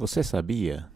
Você sabia?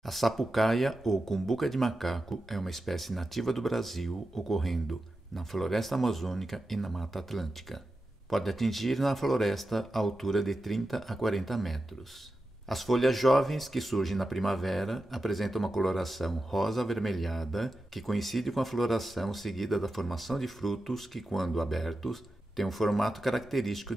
A sapucaia ou cumbuca de macaco é uma espécie nativa do Brasil, ocorrendo na floresta amazônica e na mata atlântica. Pode atingir na floresta a altura de 30 a 40 metros. As folhas jovens, que surgem na primavera, apresentam uma coloração rosa-avermelhada, que coincide com a floração seguida da formação de frutos que, quando abertos, têm um formato característico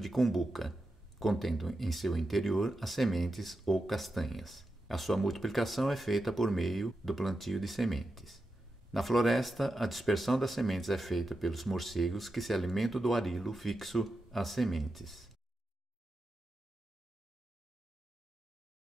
de cumbuca contendo em seu interior as sementes ou castanhas. A sua multiplicação é feita por meio do plantio de sementes. Na floresta, a dispersão das sementes é feita pelos morcegos que se alimentam do arilo fixo às sementes.